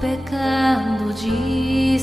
pecado dissipar,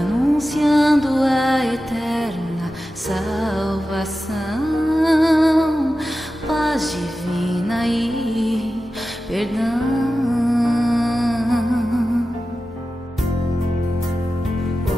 anunciando a eterna salvação, paz divina e perdão.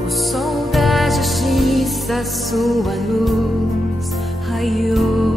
O sol da justiça, sua luz raiou,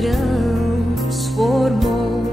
transformou.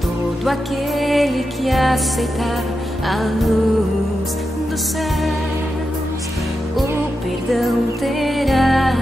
Todo aquele que aceitar a luz dos céus, o perdão terá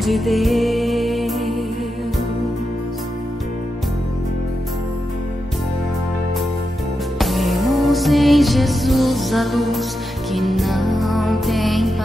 de Deus. Temos em Jesus a luz que não tem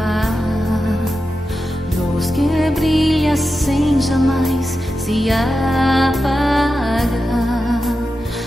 sem jamais se apagar,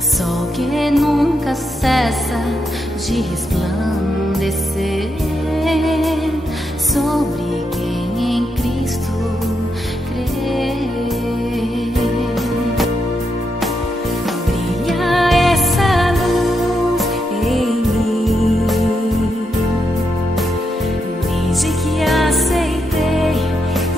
sol que nunca cessa de resplandecer,